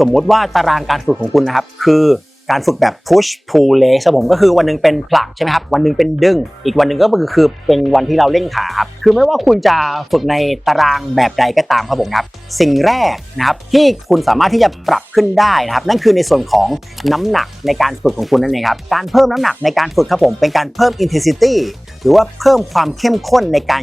สมมุติว่าตารางการฝึกของคุณนะครับ คือการฝึกแบบ push pull leg ครับผมก็คือวันหนึงเป็นผลักใช่ไหมครับ วันหนึงเป็นดึง อีกวันหนึงก็คือเป็นวันที่เราเล่นขาครับคือไม่ว่าคุณจะฝึกในตารางแบบใดก็ตามครับผมครับ สิ่งแรกนะครับที่คุณสามารถที่จะปรับขึ้นได้นะครับ นั่นคือในส่วนของน้ำหนักในการฝึกของคุณนั่นเองครับการเพิ่มน้ำหนักในการฝึกครับผมเป็นการเพิ่ม intensity หรือว่าเพิ่มความเข้มข้นในการ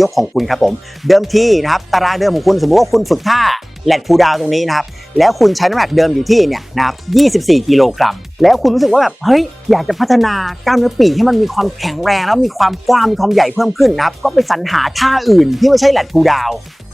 ยกของคุณครับผม เดิมทีนะครับตารางเดิมของคุณสมมุติว่าคุณฝึกท่าแลดพูดาวตรงนี้นะครับ แล้วคุณใช้น้ำหนักเดิมอยู่ที่เนี่ยนะครับ24 กิโลกรัม แล้วคุณรู้สึกว่าแบบเฮ้ยอยากจะพัฒนากล้ามเนื้อปีกให้มันมีความแข็งแรงแล้วมีความกว้างมีความใหญ่เพิ่มขึ้นนะครับก็ไปสรรหาท่าอื่นที่ไม่ใช่แลดพูดาว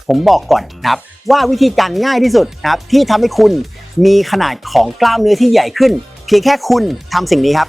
ผมบอกก่อนนะครับว่าวิธีการง่ายที่สุดนะครับที่ทำให้คุณมีขนาดของกล้ามเนื้อที่ใหญ่ขึ้น เพียงแค่คุณทำสิ่งนี้ครับ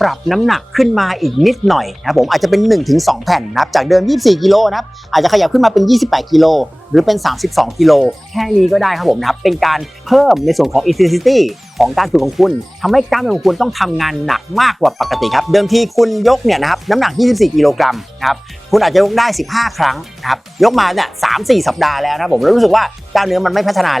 ปรับน้ำหนักขึ้นมาอีกนิดหน่อยนะครับผมอาจจะเป็น 1-2 แผ่นนะครับจากเดิม 24 กิโลนะครับอาจจะขยับขึ้นมาเป็น 28 กิโลหรือเป็น 32 กิโลแค่นี้ก็ได้ครับผมนะครับเป็นการเพิ่มในส่วนของ intensity ของการฝึกของคุณทำให้กล้ามเนื้อของคุณต้องทำงานหนักมากกว่าปกติครับ เดิมทีคุณยกเนี่ยนะครับน้ำหนัก 24 กิโลกรัมนะครับคุณอาจจะยกได้ 15 ครั้งนะครับยกมาเนี่ย3-4สัปดาห์แล้วนะครับผมแล้วรู้สึกว่ากล้ามเนื้อมันไม่พัฒนา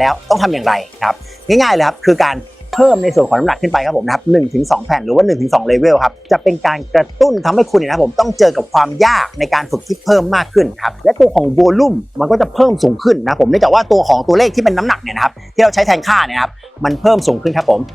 แล้วต้องทำอย่างไรครับง่ายๆเลยครับคือการ พิ่มในส่วนของน้ำหนักขึ้นไปครับผมนะครับหนึ่งถึงสองแผ่นหรือว่าหนึ่งถึงสองเลเวลครับจะเป็นการกระตุ้นทำให้คุณเนี่ยนะครับผมต้องเจอกับความยากในการฝึกที่เพิ่มมากขึ้นครับและตัวของโวลูมมันก็จะเพิ่มสูงขึ้นนะครับผมเนื่องจากว่าตัวของตัวเลขที่เป็นน้ำหนักเนี่ยนะครับที่เราใช้แทนค่าเนี่ยครับมันเพิ่มสูงขึ้นครับผม